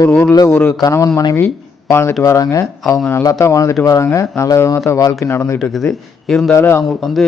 ஒரு ஊரில் ஒரு கணவன் மனைவி வாழ்ந்துட்டு வராங்க. அவங்க நல்லா தான் வாழ்ந்துட்டு வராங்க. நல்ல விதமாக தான் வாழ்க்கை நடந்துகிட்டு இருக்குது இருந்தாலும் அவங்களுக்கு வந்து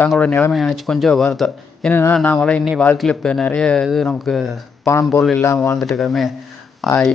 தங்களோட நிலைமைய நினச்சி கொஞ்சம் வருத்தம். என்னென்னா நாமெல்லாம் இன்னி வாழ்க்கையில் இப்போ நிறைய இது நமக்கு பணம் பொருள் இல்லாமல் வாழ்ந்துட்டு இருக்கிறோமே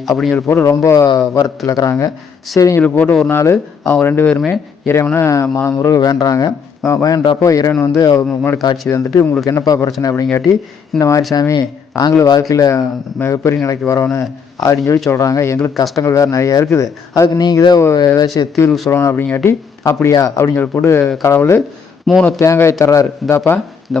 அப்படிங்கிற போட்டு ரொம்ப வருத்தத்தில் இருக்கிறாங்க. சரின்னு போட்டு ஒரு நாள் அவங்க ரெண்டு பேருமே இறைவனை மனமுருக வேண்டுறாங்க. அஹ் இறைவன் வந்து அவங்க முன்னாடி காட்சி தந்துட்டு உங்களுக்கு என்னப்பா பிரச்சனை அப்படின்னு இந்த மாதிரி சாமி நாங்களும் வாழ்க்கையில் மிகப்பெரிய நிலைக்கு வரணும் அப்படின்னு சொல்லி சொல்கிறாங்க எங்களுக்கு கஷ்டங்கள் வேறு நிறையா இருக்குது. அதுக்கு நீங்கள் தான் ஏதாச்சும் தீர்வு சொல்லணும் அப்படின்னு அப்படியா அப்படின்னு சொல்லி போட்டு கடவுள் மூணு தேங்காய் தர்றாரு. இந்தாப்பா இந்த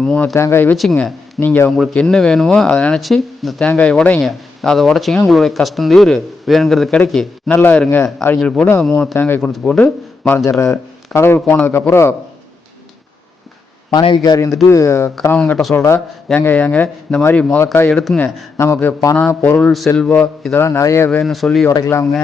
மூணு தேங்காய் வச்சுங்க. நீங்கள் உங்களுக்கு என்ன வேணுமோ அதை நினச்சி இந்த தேங்காய் உடைங்க. அதை உடச்சிங்கன்னா உங்களுடைய கஷ்டம் தீரு. வேணுங்கிறது கிடைக்கி. நல்லா இருங்க அப்படின்னு சொல்லி போட்டு அந்த மூணு தேங்காய் கொடுத்து போட்டு மறைஞ்சிடுறாரு. கடவுள் போனதுக்கப்புறம் மனைவிக்காரி இருந்துட்டு கணவன்கிட்ட சொல்கிறா ஏங்க ஏங்க இந்த மாதிரி முதக்காய் எடுத்துங்க. நமக்கு பணம் பொருள் செல்வம் இதெல்லாம் நிறைய வேணும்னு சொல்லி உடைக்கலாமுங்க.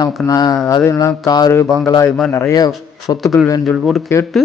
நமக்கு நான் அதுவும் இல்லாமல் காரு பங்களா இது மாதிரி நிறைய சொத்துக்கள் வேணும்னு சொல்லி போட்டு கேட்டு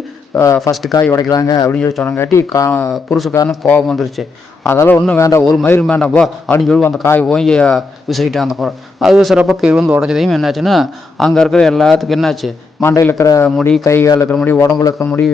ஃபஸ்ட்டு காய் உடைக்கலாங்க அப்படின்னு சொல்லி சொன்னங்காட்டி கா புருஷக்காரனுக்கு கோபம் வந்துருச்சு. அதெல்லாம் ஒன்றும் வேண்டாம் ஒரு மயிரும் வேண்டாம் போ அப்படின்னு சொல்லி அந்த காய் ஓங்கி விசிக்கிட்டான் அந்த குரம் அது சிறப்பாக கீழ் வந்து உடஞ்சதையும் என்னாச்சுன்னா அங்கே இருக்கிற எல்லாத்துக்கும் என்னாச்சு? மண்டையில் இருக்கிற முடி கை கால் இருக்கிற முடி உடம்புல இருக்கிற முடி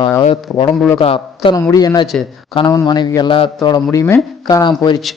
அதாவது உடம்புல இருக்கிற அத்தனை முடி என்னாச்சு? கணவன் மனைவி எல்லாத்தோட முடியுமே காணாமல் போயிடுச்சு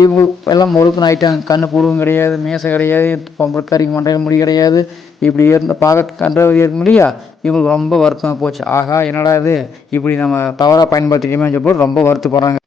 இவங்க எல்லாம் முழுக்கணும் ஆகிட்டாங்க கண்ணு புழுவும் கிடையாது மேசை கிடையாது பொம்பளைக்காரிக்கு மண்டையில் முடி கிடையாது. இப்படி இருந்த பார்க்க கண்டது இருக்க முடியா? இவங்களுக்கு ரொம்ப வருத்தமாக போச்சு. ஆகா என்னடா இது? இப்படி நம்ம தவறாக பயன்படுத்திக்கணுமே சொல்லி ரொம்ப வருத்தப்படுறாங்க.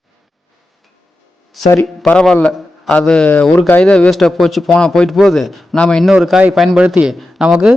சரி பரவாயில்ல. அது ஒரு காய் தான் வேஸ்ட்டாக போச்சு. போனால் போயிட்டு போகுது. நம்ம இன்னொரு காய் பயன்படுத்தி நமக்கு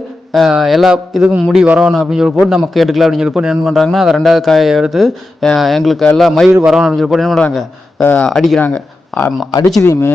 எல்லா இதுக்கும் முடி வரணும் அப்படின்னு சொல்லி போட்டு நம்ம கேட்டுக்கலாம் அப்படின்னு சொல்லி போட்டு என்ன பண்ணுறாங்கன்னா அதை ரெண்டாவது காயை எடுத்து எங்களுக்கு எல்லாம் மயிர் வரணும் அப்படின்னு சொல்லி போட்டு என்ன பண்ணுறாங்க அடிக்கிறாங்க. அடித்ததையுமே அடிச்சதையுமே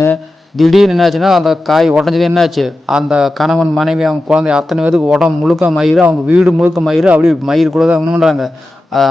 திடீர்னு என்னாச்சுன்னா அந்த காய் உடஞ்சது என்னாச்சு? அந்த கணவன் மனைவி அவங்க குழந்தை அத்தனை பேருக்கு உடம்பு முழுக்க மயிறு அவங்க வீடு முழுக்க மயிறு அப்படியே மயிர் கூட தான் என்ன பண்ணுறாங்க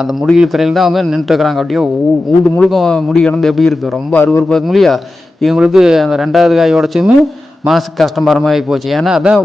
அந்த முடிகள் பிறையில் தான் வந்து நின்றுக்கிறாங்க அப்படியே வீடு முழுக்க முடி கிடந்து எப்படி இருக்குது ரொம்ப அருவருப்பாக இருக்கும் இல்லையா? இவங்களுக்கு அந்த ரெண்டாவது காய் உடச்சதுமே மனசு கஷ்டப்படுற மாதிரி போச்சு. ஏன்னா அதான்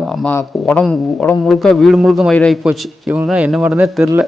உடம்பு உடம்பு முழுக்க வீடு முழுக்க மயிராகி போச்சு. இவங்க என்ன பண்ணுறதே தெரில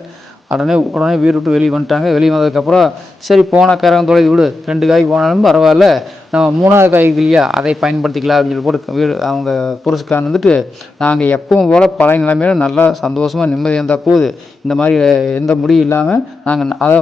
உடனே உடனே வீடு விட்டு வெளியே வந்துட்டாங்க. வெளியே வந்ததுக்கப்புறம் சரி போன காயம் தொலைது விடு. ரெண்டு காய் போனாலும் பரவாயில்ல. நம்ம மூணாவது காய் இல்லையா? அதை பயன்படுத்திக்கலாம் அப்படின்னு சொல்லி போட்டு வீடு அவங்க புருஷக்காரன் வந்துட்டு நாங்கள் எப்பவும் போல் பழைய நிலைமையில நல்லா சந்தோஷமாக நிம்மதியாக இருந்தால் போகுது இந்த மாதிரி எந்த முடியும் இல்லாமல் நாங்கள் அதை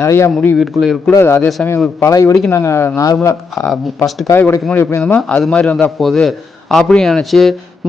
நிறையா முடி வீட்டுக்குள்ளே இருக்கக்கூடாது. அதே சமயம் பழைய வடிக்கு நாங்கள் நார்மலாக ஃபஸ்ட்டு காய் உடைக்கணும் எப்படி இருந்தோமோ அது மாதிரி இருந்தால் போகுது அப்படின்னு நினச்சி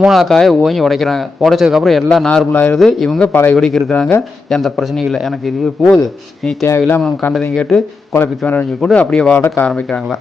மூணாவது காயை ஓங்கி உடைக்கிறாங்க. உடைச்சதுக்கப்புறம் எல்லாம் நார்மல் ஆயிடுது. இவங்க பழைய வடிக்கு இருக்கிறாங்க. எந்த பிரச்சனையும் இல்லை. எனக்கு இது போகுது நீ தேவையில்லாமல் நம்ம கண்டதையும் கேட்டு குழப்பிக்க வேண்டாம்னு சொல்லி போட்டு அப்படியே வாடக்க ஆரம்பிக்கிறாங்களா?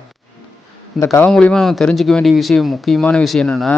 இந்த கதை மூலிமா நம்ம தெரிஞ்சுக்க வேண்டிய விஷயம் முக்கியமான விஷயம் என்னென்னா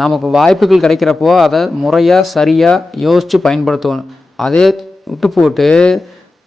நமக்கு வாய்ப்புகள் கிடைக்கிறப்போ அதை முறையாக சரியாக யோசித்து பயன்படுத்தணும். அதே விட்டு போட்டு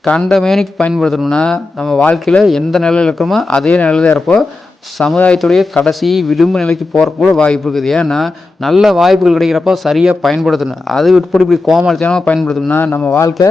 கண்ட மேனிக்கு பயன்படுத்தணும்னா நம்ம வாழ்க்கையில் எந்த நிலையில் இருக்கிறோமோ அதே நிலையில் இருப்போம். சமுதாயத்துடைய கடைசி விளிம்பு நிலைக்கு போகிறக்கு கூட வாய்ப்பு இருக்குது. ஏன்னா நல்ல வாய்ப்புகள் கிடைக்கிறப்ப சரியாக பயன்படுத்தணும். அது இப்படி இப்படி கோமாளித்தனமாக பயன்படுத்தணும்னா நம்ம வாழ்க்கை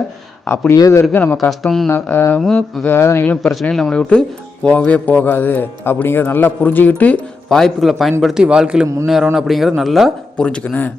அப்படியே தான் இருக்குது நம்ம கஷ்டம் வேதனைகளும் பிரச்சனைகளும் நம்மளை விட்டு போகவே போகாது. அப்படிங்கிறத நல்லா புரிஞ்சுக்கிட்டு வாய்ப்புகளை பயன்படுத்தி வாழ்க்கையில் முன்னேறணும் அப்படிங்கிறத நல்லா புரிஞ்சுக்கணும்.